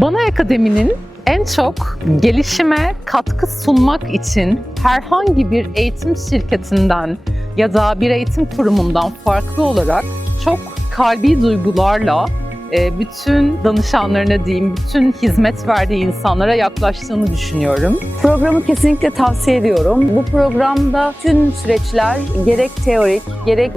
Bana Akademi'nin en çok gelişime katkı sunmak için herhangi bir eğitim şirketinden ya da bir eğitim kurumundan farklı olarak çok kalbi duygularla bütün danışanlarına diyeyim, bütün hizmet verdiği insanlara yaklaştığını düşünüyorum. Programı kesinlikle tavsiye ediyorum. Bu programda tüm süreçler gerek teorik gerek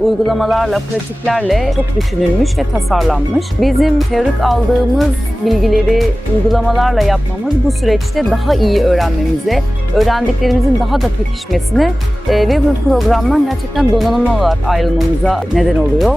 uygulamalarla, pratiklerle çok düşünülmüş ve tasarlanmış. Bizim teorik aldığımız bilgileri uygulamalarla yapmamız bu süreçte daha iyi öğrenmemize, öğrendiklerimizin daha da pekişmesine e, ve bu programdan gerçekten donanımlı olarak ayrılmamıza neden oluyor.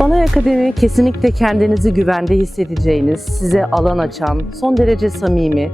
Balay Akademi kesinlikle kendinizi güvende hissedeceğiniz, size alan açan, son derece samimi,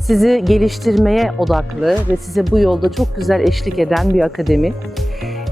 sizi geliştirmeye odaklı ve size bu yolda çok güzel eşlik eden bir akademi.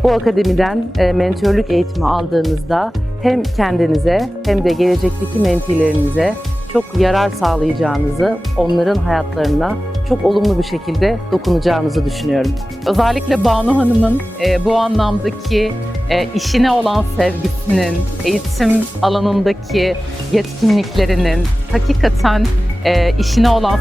Bu akademiden e, mentörlük eğitimi aldığınızda hem kendinize hem de gelecekteki mentilerinize çok yarar sağlayacağınızı, onların hayatlarına çok olumlu bir şekilde dokunacağınızı düşünüyorum. Özellikle Banu Hanım'ın e, bu anlamdaki e, işine olan sevgisinin, eğitim alanındaki yetkinliklerinin, hakikaten e, işine olan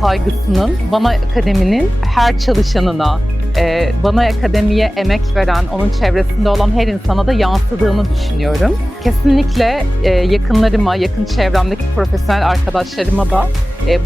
saygısının Bana Akademi'nin her çalışanına, e, Bana Akademi'ye emek veren, onun çevresinde olan her insana da yansıdığını düşünüyorum. Kesinlikle e, yakınlarıma, yakın çevremdeki profesyonel arkadaşlarıma da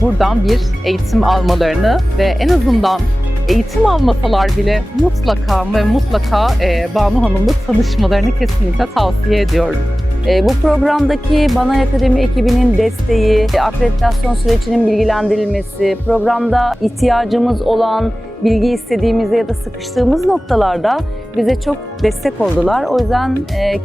buradan bir eğitim almalarını ve en azından eğitim almasalar bile mutlaka ve mutlaka e, Banu Hanım'la tanışmalarını kesinlikle tavsiye ediyorum. E, Bu programdaki Bana Akademi ekibinin desteği, e, akreditasyon sürecinin bilgilendirilmesi, programda ihtiyacımız olan, bilgi istediğimizde ya da sıkıştığımız noktalarda bize çok destek oldular. O yüzden e,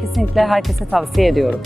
kesinlikle herkese tavsiye ediyorum.